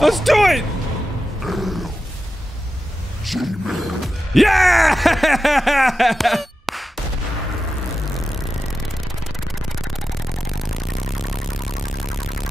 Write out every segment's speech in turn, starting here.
Let's do it! Yeah!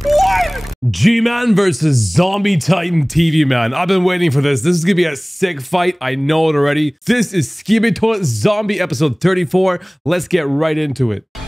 What? G-Man versus Zombie Titan TV Man. I've been waiting for this. This is gonna be a sick fight. I know it already. This is Toilet Zombie episode 34. Let's get right into it. All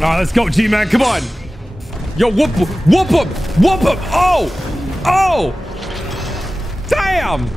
right, let's go, G-Man. Come on. Yo, whoop, whoop him, whoop him. Oh, oh, damn.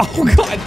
Oh, God.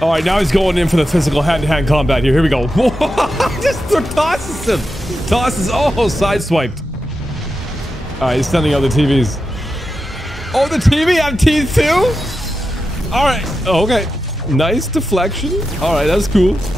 All right, now he's going in for the physical hand-to-hand -hand combat here. Here we go. Just tosses him. Tosses. Oh, sideswiped. All right, he's sending out the TVs. Oh, the TV teeth too? All right. Oh, okay. Nice deflection. All right, that's cool.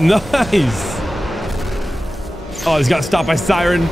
Nice. Oh, he's got stopped by Siren.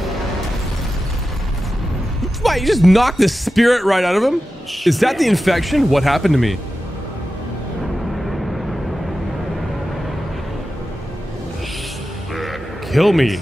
Why, you just knocked the spirit right out of him? Is that the infection? What happened to me? Kill me.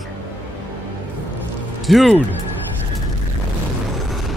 Dude.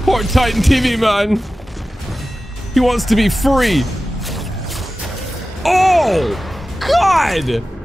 Poor Titan TV man. He wants to be free. Oh! God!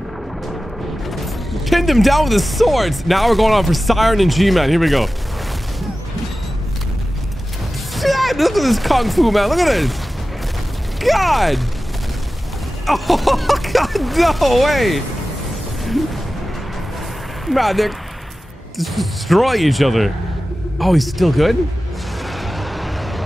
Pinned him down with his swords. Now we're going on for Siren and G-Man. Here we go. God, look at this Kung Fu, man. Look at this. God. Oh, God, no way. Man, they're destroying each other. Oh, he's still good?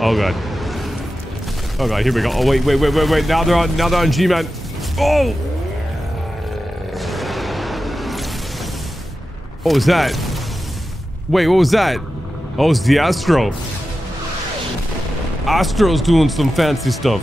Oh, God. Oh, God, here we go. Oh, wait, wait, wait, wait, wait. Now they're on, now they're on G-Man. Oh! What was that? Wait, what was that? Oh, it's the Astro. Astro's doing some fancy stuff.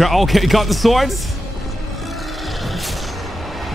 Okay, got the swords?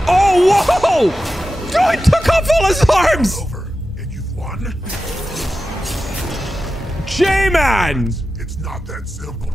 Oh, whoa! Dude, took off all his arms! Over, and you've won? G-Man! It's not that simple.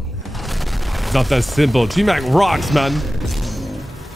It's not that simple. G-Man rocks, man.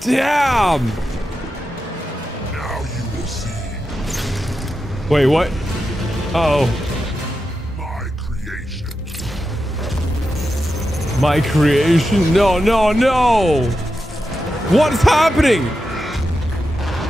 Damn! Now you will see. Wait, what? Uh oh. My creation. My creation? No, no, no! What's happening?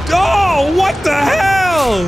Oh, what the hell?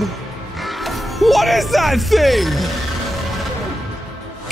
What is that thing?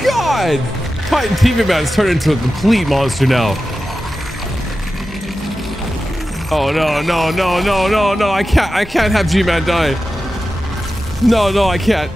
God! Titan TV Man's turned into a complete monster now. Oh no, no, no, no, no, no, I can't I can't have G-Man die. No, no, I can't.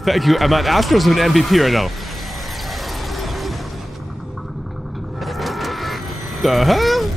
Thank you. I'm at Astro's an MVP right now. The hell?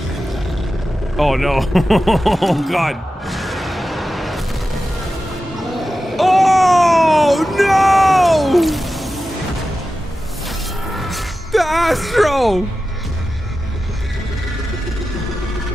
Oh no. oh god. Oh no! The Astro!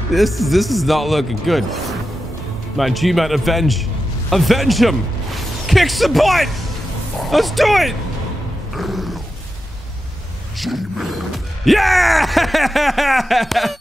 This this is not looking good. My G-Man avenge. Avenge him! Kick some butt! Let's do it! Yeah!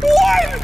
what?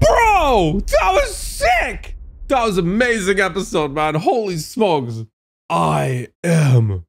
Bro, that was sick! That was amazing episode, man. Holy smokes. I am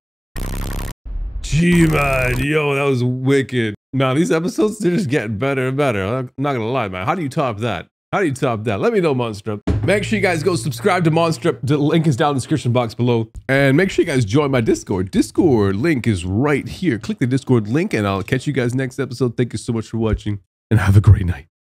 G-Man. Yo, that was wicked. Now, these episodes, they're just getting better and better. I'm not gonna lie, man. How do you top that? How do you top that? Let me know, Monster. Make sure you guys go subscribe to Monster. The link is down in the description box below. And make sure you guys join my Discord. Discord link is right here. Click the Discord link and I'll catch you guys next episode. Thank you so much for watching and have a great night.